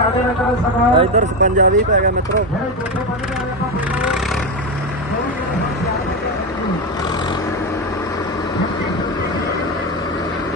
ਕਰੋ ਇੱਧਰ 56 ਵੀ ਪੈ ਗਿਆ ਮਿੱਤਰੋ। ਜਿਹੜੇ ਜੋੜੇ ਬੰਦੇ ਆ ਆਪਾਂ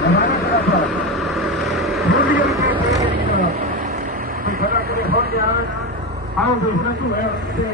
ਹਮਾਰੇ ਤਰਫ ਮੁੰਡੀ ਵਾਲੀ ਕੇ ਜਿਹੜੀ ਨਾ ਤੇ ਕਰੇ ਹੋ ਆਉਂ ਤੂੰ ਹੈ ਤੇ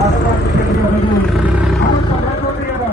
ਆਸਮਾਨ ਦੀ ਆਉਂ ਦਾ।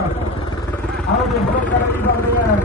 ਆਉਂ ਦੂਸਰਾ ਕਰਨ ਦੀ ਕਰਦੇ ਆ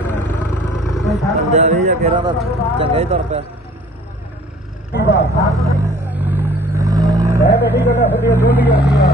ਤੇ ਸਾਰੇ 56 ਜਾਂ ਕੇਰਾਂ ਦਾ ਚੰਗਾ ਹੀ ਤੁਰ ਪਿਆ ਮੈਂ ਬੈਠੀ ਕਰਦਾ ਸਦੀਆਂ ਦੋਲੀਆਂ ਸੀਆਂ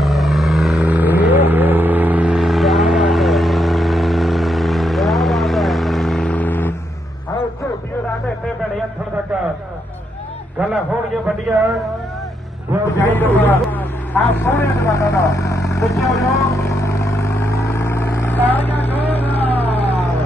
ਆਹ ਝੋਟੀਆਂ ਦਾ ਤੇ ਬੜੇ ਹੱਥਾਂ ਤੱਕ ਗੱਲਾਂ ਹੋਣਗੀਆਂ ਵੱਡੀਆਂ ਜਾਈਦਾ ਆ ਸਾਰੇ ਜਵਾਨਾਂ ਦਾ ਬੱਚਿਆਂ ਨੂੰ ਤਾਲੀਆਂ ਜ਼ੋਰ ਨਾਲ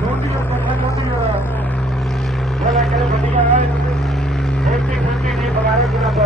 ਛੋਟੀਆਂ ਪੱਠਾ ਛੋਟੀਆਂ ਬੜਾ ਕਰੇ ਬੱਡੀਆਂ ਨਾਲ ਛੋਟੀ ਛੋਟੀ ਜੀ ਬੁਲਾਏ ਜਨਾਬ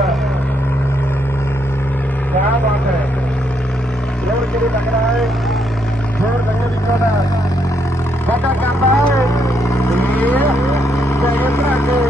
ਕਿਆ ਬਾਤ ਹੈ ਲੋੜ ਕਿਹੜੇ ਲੱਗ ਰਹਾ ਹੈ ਹੋਰ ਬੰਦੇ ਦਿਖਾ ਦਾ ਪਤਾ ਕਰਦਾ ਹੈ ਇਹ ਚਾਹੀਏ ਭਰਾ ਕੇ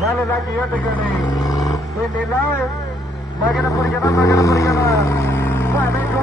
ਮੈਂ ਲੱਗ ਗਿਆ ਟਿਕਣੇ Mendilay. Magana por ganar, magana por ganar. Flamengo.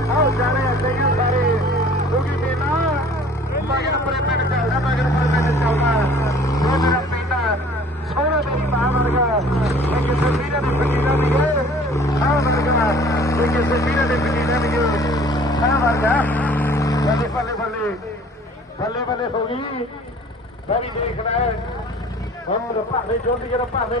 ਭਾਵੇਂ ਜੋਂਦੀ ਭਾਵੇਂ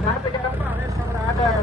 ਨੱਟ ਜਿਹੜਾ ਭਾਵੇਂ ਸਮਰਾਟ ਹੈ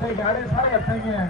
ਤੇ ਸਾਰੇ ਇੱਥੇ ਹੀ ਹੈ।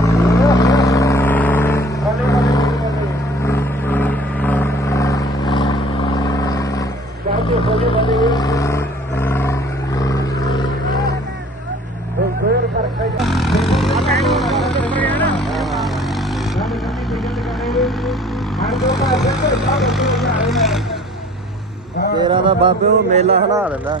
ਕੇਰਾਂ ਬਾਬੇ ਉਹ ਮੇਲਾ ਹਲਾ ਦਿੰਦਾ।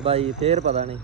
ਬਾਈ, ਫੇਰ ਪਤਾ ਨਹੀਂ।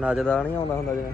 ਨੱਚਦਾ ਨਹੀਂ ਆਉਂਦਾ ਹੁੰਦਾ ਜਿਵੇਂ।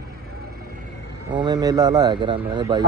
ਉਵੇਂ ਮੇਲਾ ਹਲਾਇਆ ਕਰਾਂ ਮੇਰੇ ਬਾਈ।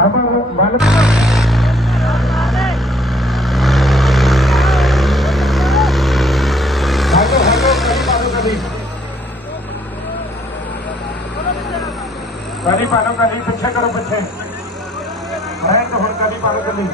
ਕਦੀ ਪਾਲੋ ਕਦੀ ਪਿੱਛੇ ਕਰੋ ਪਿੱਛੇ। ਰੈਂਕ ਹੁਣ ਕਦੀ ਪਾਲੋ ਕਦੀ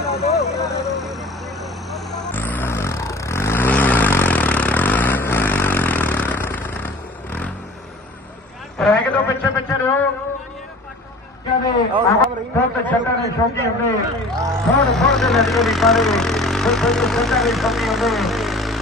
ਰੈਂਕ ਤੋਂ ਪਿੱਛੇ ਪਿੱਛੇ ਰਹੋ। ਕਦੇ ਫਿਰ ਤੇ ਛੱਡਣ ਦੇ ਸ਼ੌਕੀ ਹੁੰਦੇ। ਥੋੜ ਥੋੜ ਦੇ ਲੱਗੇ ਨਹੀਂ ਪਾਰੇ ਫਿਰ ਫਿਰ ਛੱਡਣ ਦੇ ਸ਼ੌਕੀ ਹੁੰਦੇ।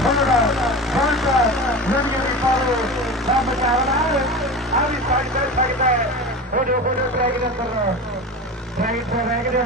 ਥੋੜਾ ਥੋੜਾ ਲੱਗੇ ਸਭ ਚਾਹਣਾ ਆ ਵੀ ਸਾਈਡ ਕਰ ਸਕਦਾ ਹੈ ਦੇ ਅੰਦਰ। ਦੇ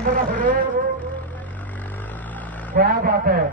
ਕੀ ਬਾਤ ਹੈ।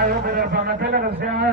ਆਇਓ ਮੇਰੇ ਸਾਹਮਣੇ ਪਹਿਲਾਂ ਦੱਸਿਆ ਹੈ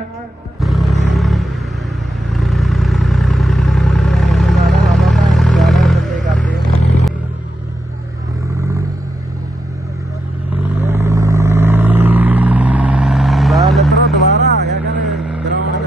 ਲਾ ਮਿੱਤਰੋ ਦੁਬਾਰਾ ਆ ਗਿਆ ਕਰ ਗਰਾਊਂਡ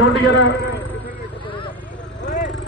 जॉन्डियर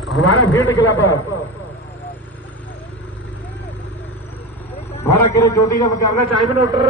हमारा फील्ड क्लब हमारा किरे ज्योति का मुकाबला टाइम नोटर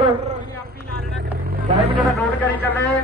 टाइम जरा नोट करी चले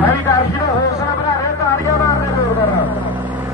हरी दर्शी ने हौसला बना रहे तालियां मार रहे जोर पर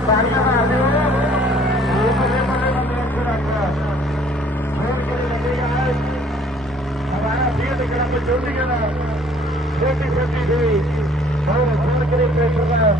तालियां मार रहे हमारा फील्ड क्लब ज्योति का छोटी छोटी हुई ਹੋਰ ਹੋਰ ਕਰੇ ਪ੍ਰੈਸ਼ਰ ਦਾ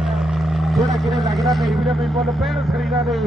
ਥੋੜਾ ਕਿਰੇ ਲੱਗਦਾ ਮੇਰੀ ਵੀਰੇ ਮੇਰੇ ਕੋਲ ਪਹਿਲ ਸਰੀਰਾਂ ਦੇ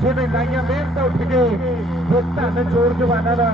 ਜਿਵੇਂ ਲਾਈਆਂ ਮਿਹਨਤ ਉੱਠ ਕੇ ਜੋ ਧੰਨ ਚੋਰ ਜਵਾਨਾਂ ਦਾ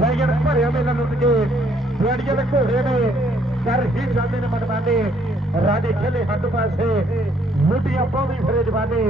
ਲਾਈਆਂ ਭਰਿਆ ਮੇਲਾ ਲੁੱਟ ਕੇ ਰੜੀਆਂ ਦੇ ਘੋੜੇ ਨੇ ਕਰ ਹੀ ਜਾਂਦੇ ਨੇ ਮਨਮਾਨੇ ਰਾਜੇ ਖੇਲੇ ਹੱਟ ਪਾਸੇ ਮੁੱਢੀਆਂ ਪਾਉਂਦੀ ਫਿਰੇ ਜਵਾਨੇ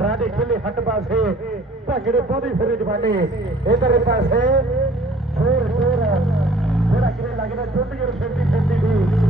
ਰਾਜੇ ਖੇਲੇ ਹੱਟ ਪਾਸੇ ਭੰਗੜੇ ਪਾਉਂਦੀ ਫਿਰੇ ਜਵਾਨੇ ਇਧਰੇ ਪਾਸੇ ਹੋਰ ਹੋਰ ਥੋੜਾ ਕਿਰੇ ਲੱਗਦਾ ਚੁੱਟ ਕੇ ਫਿਰਦੀ ਫਿਰਦੀ ਦੀ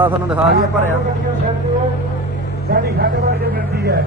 ਟਰਾਲਾ ਤੁਹਾਨੂੰ ਦਿਖਾ ਦਈਏ ਭਰਿਆ। ਸਾਡੀ ਖੱਟ ਭਰ ਕੇ ਮਿਲਦੀ ਹੈ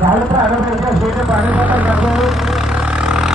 ਚੱਲ ਭਰਾ ਨੂੰ ਬੇਟਾ ਛੇੜੇ ਪਾਣੀ ਦਾ। ਕਰ ਦੋ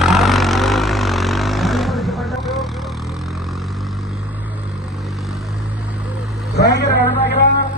ਸਾਈਕਲ ਰਣਦਾ ਕਰਾ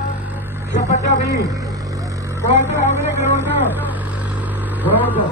ਛਪੱਚਾ ਵੀ ਕੌਣ ਤੇ ਆਉਂਦੇ ਗਰਾਊਂਡ ਤੋਂ ਗਰਾਊਂਡ ਤੋਂ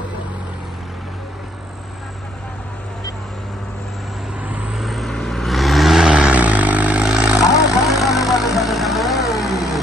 ਆਹ ਬੱਲੇ ਬੱਲੇ ਬੱਲੇ ਬੱਲੇ ਬੱਲੇ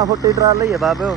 ਅਠਾਰਾਂ ਫੁੱਟੀ ਟਰਾਲੀ ਹੈ ਬਾਬਿਓ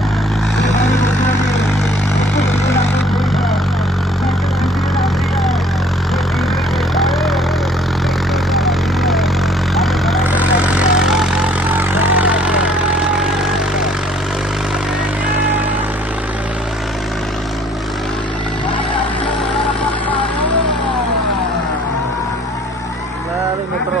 ਲੈ ਵੀ ਮਿੱਤਰੋ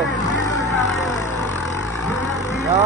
ਆ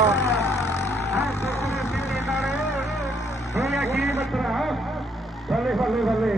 ਬੱਲੇ ਬੱਲੇ ਬੱਲੇ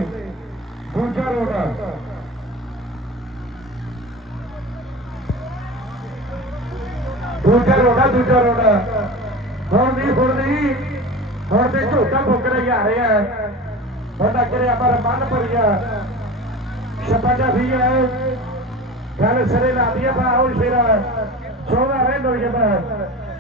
ਦੂਜਾ ਰੋਡ ਦੂਜਾ ਰੋਡ ਹੁਣ ਨਹੀਂ ਹੁਣ ਨਹੀਂ। ਹੁਣ ਤੇ ਝੋਟਾ ਫੁੱਕਰੇ ਜਾ ਰਿਹਾ ਹੁਣ ਅੱਗੇ ਆਪਾਂ ਬੰਨ ਭਰੀਆ ਛਪਾਜਾ ਵੀ ਹੈ। ਗੱਲ ਸਿਰੇ ਲਾਦੀ ਆ ਭਰਾ, ਉਹ ਸ਼ੇਰਾ ਸੋਹਣਾ ਰਹਿ ਨੋ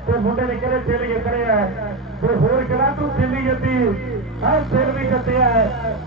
ਤੇ ਮੁੰਡੇ ਨੇ ਕਿਹੜੇ ਦਿਲ ਜਿੱਤਰੇ ਆ? ਤੇ ਹੋਰ ਕਿਹੜਾ ਤੂੰ ਦਿੱਲੀ ਜੱਤੀ? ਹਾਂ ਦਿਲ ਵੀ ਜਿੱਤਿਆ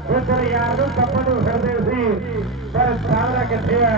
ਉਹ ਯਾਰ ਨੂੰ ਕੱਪੜ ਨੂੰ ਫਿਰਦੇ ਸੀ, ਪਰ ਸਾਰਾ ਕਿੱਥੇ ਆ?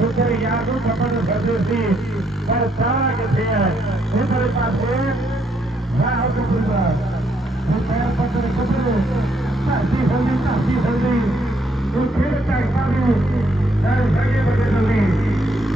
ਉਹ ਯਾਰ ਨੂੰ ਕੱਪੜ ਨੂੰ ਫਿਰਦੇ ਸੀ, ਪਰ ਸਾਰਾ ਕਿੱਥੇ ਆ? ਇਹ ਪਾਸੇ ਵਾਹ ਉਹ ਕੁੱਤਾ ਪੱਤਰ ਕੁੱਤੇ ਧਰਤੀ ਹੁੰਦੀ ਧਰਤੀ ਹੁੰਦੀ ਉਹ ਖੇਡ ਟਾਈਪਾਂ ਨੂੰ ਸਾਰੇ ਸਗੇ ਬਦੇ ਚੱਲੀ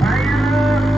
ਭਾਈਆਂ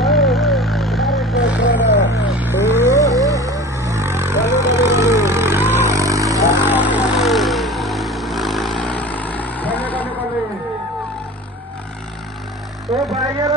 ਉਹ ਬਾਈਰ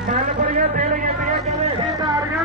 ਮਨ ਪੜੀਆਂ ਦਿਲ ਜਾਂਦੀਆਂ ਕਹਿੰਦੇ ਸੀ ਤਾਰੀਆਂ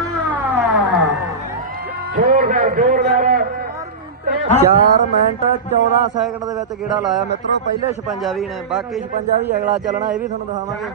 4 ਮਿੰਟ 14 ਸੈਕਿੰਡ ਦੇ ਵਿੱਚ ਗੇੜਾ ਲਾਇਆ। ਮਿੱਤਰੋ, ਪਹਿਲੇ 56 ਵੀ ਨੇ, ਬਾਕੀ 56 ਵੀ ਅਗਲਾ ਚੱਲਣਾ, ਇਹ ਵੀ ਤੁਹਾਨੂੰ ਦਿਖਾਵਾਂਗੇ।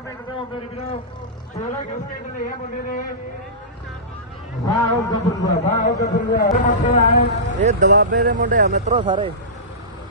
ਇਹ ਦਵਾਬੇ ਦੇ ਮੁੰਡੇ ਆ ਮਿੱਤਰੋ ਸਾਰੇ।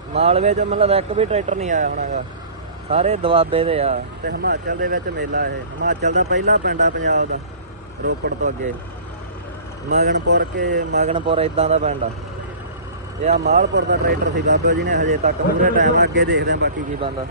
ਮਾਲਵੇ ਚ ਮਤਲਬ ਇੱਕ ਵੀ ਟਰੈਕਟਰ ਨਹੀਂ ਆਇਆ ਹੋਣਾਗਾ। ਸਾਰੇ ਦਵਾਬੇ ਦੇ ਆ ਤੇ ਹਿਮਾਚਲ ਦੇ ਵਿੱਚ ਮੇਲਾ ਇਹ। ਹਿਮਾਚਲ ਦਾ ਪਹਿਲਾ ਪਿੰਡ ਆ ਪੰਜਾਬ ਦਾ, ਰੋਪੜ ਤੋਂ ਅੱਗੇ। ਮਗਨਪੁਰ ਕੇ ਮਗਨਪੁਰ ਇਦਾਂ ਦਾ ਪਿੰਡ ਆ। ਇਹ ਆ ਮਾਲਪੁਰ ਦਾ ਟਰੈਕਟਰ ਸੀ ਬਾਬਾ ਜੀ ਨੇ ਹਜੇ ਤੱਕ ਪੂਰੇ ਟਾਈਮ ਅੱਗੇ ਦੇਖਦੇ ਆ ਬਾਕੀ ਕੀ ਬੰਦਾ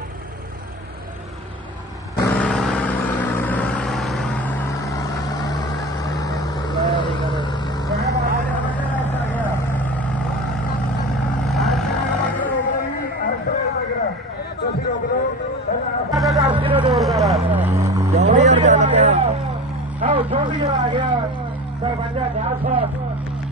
ਤੁਸੀਂ ਰੋਕ ਲਓ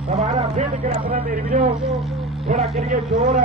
ਹਮਾਰਾ ਫੇਟ ਕੇ ਮੇਰੇ ਵੀਰੋ ਥੋੜਾ ਕਰੀਏ ਜੋਰ।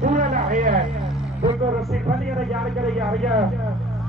ਪੂਰਾ ਲਾ ਰਿਹਾ ਹੈ। ਰੱਸੀ ਫੰਡੀਆਂ ਦਾ ਯਾਰ ਕਰੇ ਯਾਰ ਗਿਆ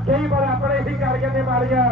ਕਈ ਵਾਰ ਆਪਣੇ ਹੀ ਕਰ ਜਾਂਦੇ ਮਾਰੀਆ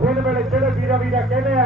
ਉਹਦੇ ਵੇਲੇ ਜਿਹੜੇ ਵੀਰਾ ਵੀਰਾ ਕਹਿੰਦੇ ਆ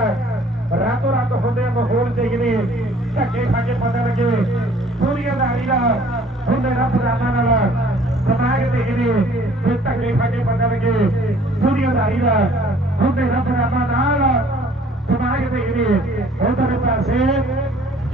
ਰਾਤੋਂ ਰਾਤ ਹੁੰਦੇ ਆ ਮਾਹੌਲ ਚਾਹੀਦੇ ਧੱਕੇ ਖਾ ਕੇ ਪਤਾ ਲੱਗੇ ਪੂਰੀਆਂ ਦਾ ਹੀਰਾ ਹੁੰਦੇ ਰੱਬ ਰਾਮਾ ਨਾਲ। ਸਮਾਜ ਦੇ ਜਿਹੜੇ ਫਿਰ ਧੱਕੇ ਖਾ ਕੇ ਪਤਾ ਲੱਗੇ ਪੂਰੀਆਂ ਦਾ ਹੀਰਾ ਹੁੰਦੇ ਰੱਬ ਰਾਮਾ ਨਾਲ। ਸਮਾਜ ਦੇਖਦੇ ਜਿਹੜੇ ਪਾਸੇ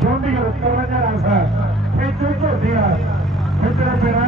ਚੋਂਦੀ ਉੱਤਰ ਵਜਾ ਇਹ ਚੋ ਝੋਟਿਆ ਇੱਧਰ ਫਿਰਾਂ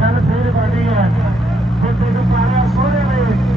ਕੱਲ ਫੇਰ ਬਾਡੀ ਹੈ ਜਿੱਤੇ ਨੂੰ ਪਾਇਆ ਸੋਹਣੇ ਨੇ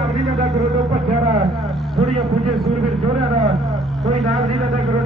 ਨਾਮ ਨਹੀਂ ਲੈਂਦਾ ਕਰੋ ਤੋਂ ਭੱਜਿਆ ਦਾ ਥੋੜੀਆਂ ਬੁੱਝੇ ਸੂਰਵੀਰ ਜੋੜਿਆ ਦਾ ਕੋਈ ਨਾਮ ਨਹੀਂ ਲੈਂਦਾ ਕਰੋ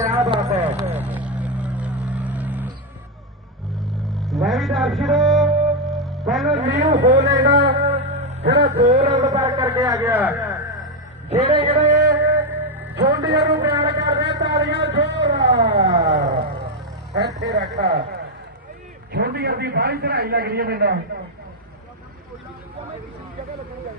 ਕਿਆ ਬਾਤ ਹੈ ਮੈਂ ਵੀ ਦਰਸ਼ਕੋ ਪਹਿਲਾਂ ਨਿਊ ਹੋ ਲੈਣਾ ਜਿਹੜਾ ਦੋ ਰਾਉਂਡ ਪਾਰ ਕਰਕੇ ਆ ਗਿਆ। ਜਿਹੜੇ ਜਿਹੜੇ ਛੋਟੀਆਂ ਨੂੰ ਪਿਆਰ ਕਰਦੇ ਤਾੜੀਆਂ ਜ਼ੋਰ ਇੱਥੇ ਰੱਖਾ। ਛੋਟੀਆਂ ਦੀ ਬਾਹਲੀ ਚੜਾਈ ਲੱਗਦੀ ਹੈ ਮੈਨੂੰ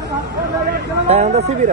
ਟਾਈਮ ਦੱਸੀ ਵੀਰ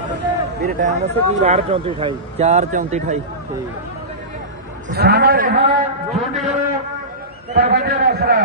ਵੀਰ ਟਾਈਮ ਦੱਸੋ ਕੀ 434 28 4 34 28 ਠੀਕ। ਸਾਡਾ ਰਿਹਾ ਛੋਟੀਆਂ ਨੂੰ ਪਰਵਜੇ ਰਸਰਾ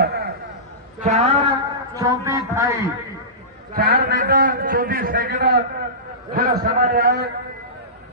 4 34 28 4 ਮਿੰਟ 34 ਸੈਕਿੰਡ। ਜਿਹੜਾ ਸਮਾਂ ਰਿਹਾ ਹੈ।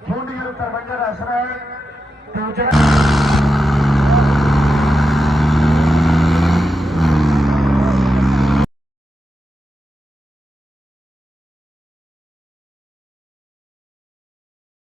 ਛੋਟੀਆਂ ਨੂੰ ਪਰਵਜੇ ਰਸਰਾ ਦੂਜਾ